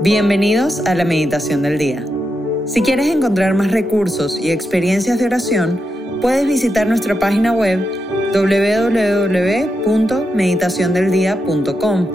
Bienvenidos a la meditación del día. Si quieres encontrar más recursos y experiencias de oración, puedes visitar nuestra página web www.meditaciondeldia.com.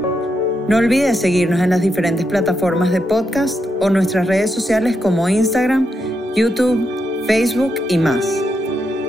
No olvides seguirnos en las diferentes plataformas de podcast o nuestras redes sociales como Instagram, YouTube, Facebook y más.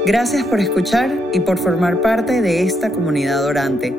Gracias por escuchar y por formar parte de esta comunidad orante.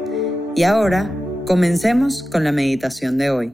Y ahora, comencemos con la meditación de hoy.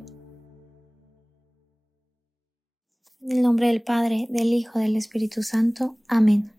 En el nombre del Padre, del Hijo, del Espíritu Santo. Amén.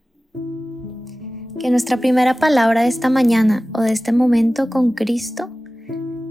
Que nuestra primera palabra de esta mañana o de este momento con Cristo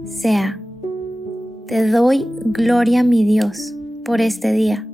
sea, te doy gloria mi Dios por este día,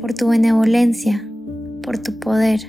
por tu benevolencia, por tu poder.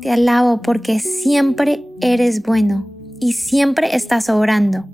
Te alabo porque siempre eres bueno y siempre estás obrando,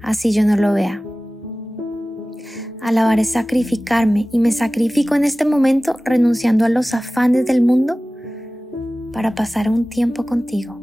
así yo no lo vea. Alabar es sacrificarme y me sacrifico en este momento renunciando a los afanes del mundo para pasar un tiempo contigo.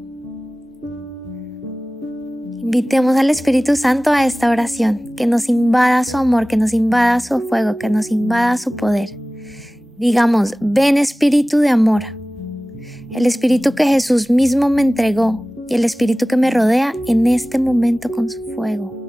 Invitemos al Espíritu Santo a esta oración, que nos invada su amor, que nos invada su fuego, que nos invada su poder. Digamos, ven Espíritu de amor, el Espíritu que Jesús mismo me entregó y el Espíritu que me rodea en este momento con su fuego.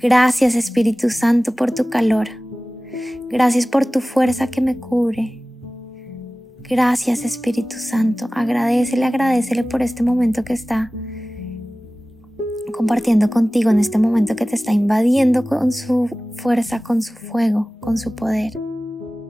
Gracias Espíritu Santo por tu calor. Gracias por tu fuerza que me cubre. Gracias Espíritu Santo. Agradecele, agradecele por este momento que está compartiendo contigo, en este momento que te está invadiendo con su fuerza, con su fuego, con su poder.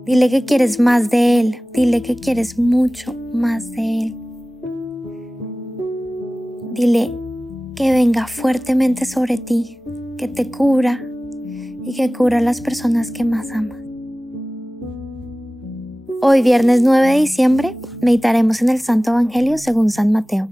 Dile que quieres más de Él. Dile que quieres mucho más de Él. Dile que venga fuertemente sobre ti que te cubra y que cubra a las personas que más amas. Hoy, viernes 9 de diciembre, meditaremos en el Santo Evangelio según San Mateo,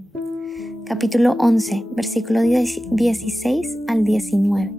capítulo 11, versículo 16 al 19.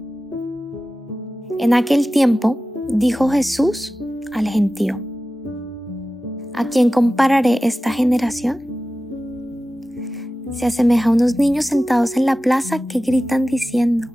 En aquel tiempo dijo Jesús al gentío, ¿a quién compararé esta generación? Se asemeja a unos niños sentados en la plaza que gritan diciendo,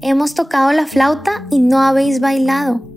Hemos tocado la flauta y no habéis bailado.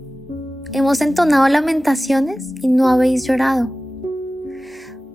Hemos entonado lamentaciones y no habéis llorado.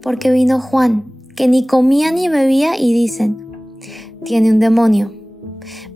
Porque vino Juan, que ni comía ni bebía, y dicen, tiene un demonio.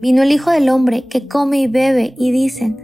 Vino el Hijo del Hombre, que come y bebe, y dicen,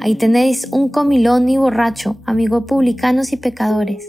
ahí tenéis un comilón y borracho, amigo publicanos y pecadores.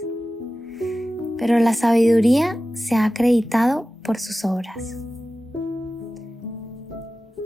Pero la sabiduría se ha acreditado por sus obras.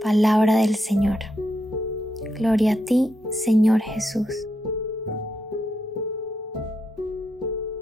Palabra del Señor. Gloria a ti, Señor Jesús.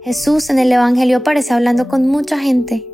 Jesús en el Evangelio aparece hablando con mucha gente,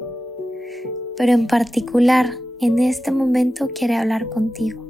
pero en particular en este momento quiere hablar contigo.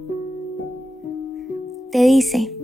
Te dice,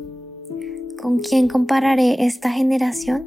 ¿con quién compararé esta generación?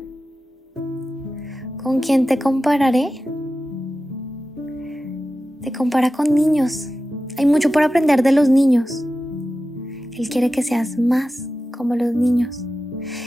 ¿Con quién te compararé? Te compara con niños hay mucho por aprender de los niños. Él quiere que seas más como los niños.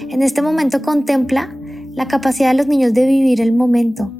En este momento contempla la capacidad de los niños de vivir el momento,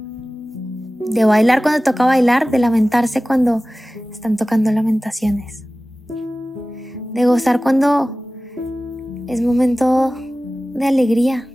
de bailar cuando toca bailar, de lamentarse cuando están tocando lamentaciones, de gozar cuando es momento de alegría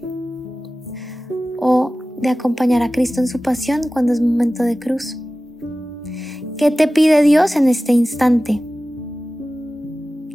o de acompañar a Cristo en su pasión cuando es momento de cruz. ¿Qué te pide Dios en este instante?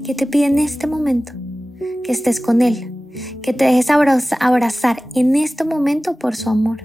¿Qué te pide en este momento? Que estés con Él, que te dejes abrazar en este momento por su amor.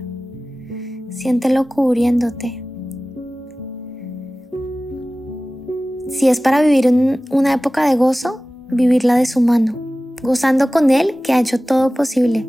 Siéntelo cubriéndote. Si es para vivir una época de gozo, vivirla de su mano, gozando con Él que ha hecho todo posible.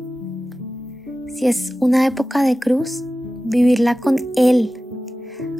Si es una época de cruz, vivirla con Él,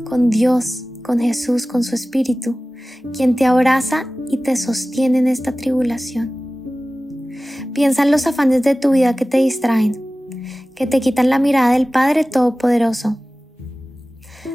con Dios, con Jesús, con su Espíritu, quien te abraza y te sostiene en esta tribulación. Piensa en los afanes de tu vida que te distraen, que te quitan la mirada del Padre Todopoderoso.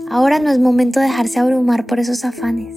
Ahora no es momento de dejarse abrumar por esos afanes.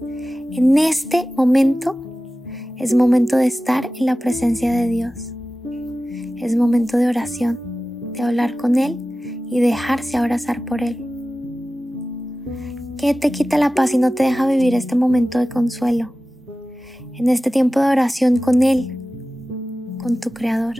En este momento es momento de estar en la presencia de Dios. Es momento de oración, de hablar con Él y dejarse abrazar por Él. ¿Qué te quita la paz y no te deja vivir este momento de consuelo? en este tiempo de oración con Él, con tu Creador.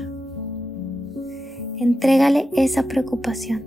Entrégale esa preocupación.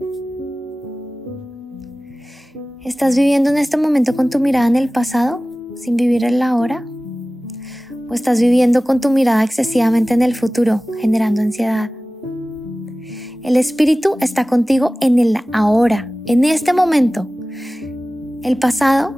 ¿Estás viviendo en este momento con tu mirada en el pasado, sin vivir en la hora? ¿O estás viviendo con tu mirada excesivamente en el futuro, generando ansiedad? El Espíritu está contigo en el ahora, en este momento. El pasado,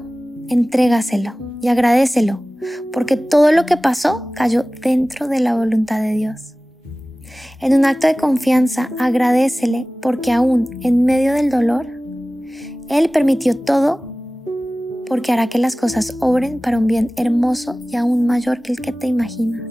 entrégaselo y agradecelo, porque todo lo que pasó cayó dentro de la voluntad de Dios. En un acto de confianza, agradecele porque aún en medio del dolor, Él permitió todo porque hará que las cosas obren para un bien hermoso y aún mayor que el que te imaginas.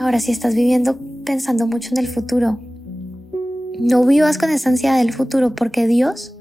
Ahora, si estás viviendo pensando mucho en el futuro, no vivas con esa ansiedad del futuro porque Dios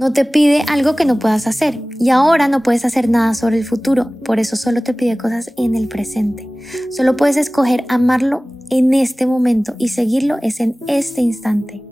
no te pide algo que no puedas hacer y ahora no puedes hacer nada sobre el futuro, por eso solo te pide cosas en el presente. Solo puedes escoger amarlo en este momento y seguirlo es en este instante.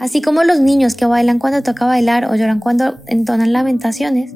Así como los niños que bailan cuando toca bailar o lloran cuando entonan lamentaciones,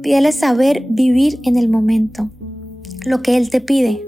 pídele saber vivir en el momento, lo que Él te pide,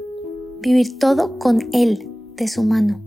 vivir todo con Él, de su mano.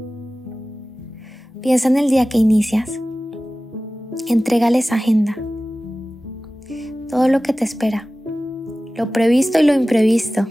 Piensa en el día que inicias, Entrégales agenda. Todo lo que te espera. Lo previsto y lo imprevisto.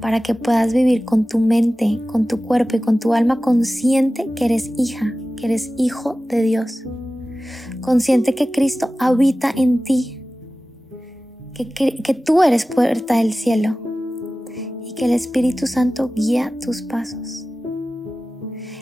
Para que puedas vivir con tu mente, con tu cuerpo y con tu alma consciente que eres hija, que eres hijo de Dios. Consciente que Cristo habita en ti. Que, que, tú eres puerta del cielo. Y que el Espíritu Santo guía tus pasos.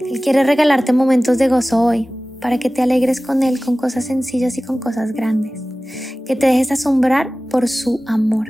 Él quiere regalarte momentos de gozo hoy, para que te alegres con Él con cosas sencillas y con cosas grandes, que te dejes asombrar por su amor.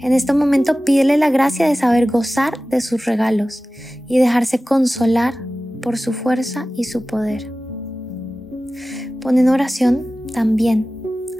En este momento pídele la gracia de saber gozar de sus regalos y dejarse consolar por su fuerza y su poder. Pon en oración también,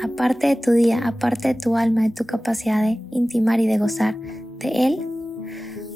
aparte de tu día, aparte de tu alma, de tu capacidad de intimar y de gozar de Él,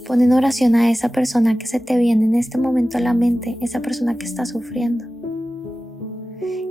pon en oración a esa persona que se te viene en este momento a la mente, esa persona que está sufriendo.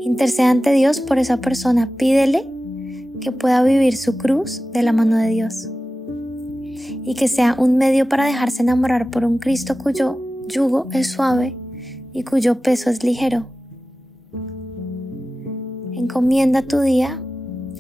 Intercede ante Dios por esa persona. Pídele que pueda vivir su cruz de la mano de Dios. Y que sea un medio para dejarse enamorar por un Cristo cuyo yugo es suave y cuyo peso es ligero. Encomienda tu día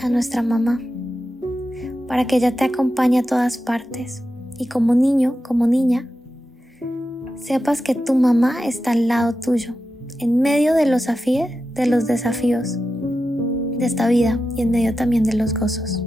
a nuestra mamá para que ella te acompañe a todas partes. Y como niño, como niña, sepas que tu mamá está al lado tuyo, en medio de los afíes de los desafíos de esta vida y en medio también de los gozos.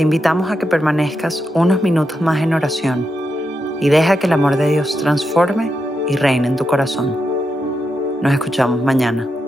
Te invitamos a que permanezcas unos minutos más en oración y deja que el amor de Dios transforme y reine en tu corazón. Nos escuchamos mañana.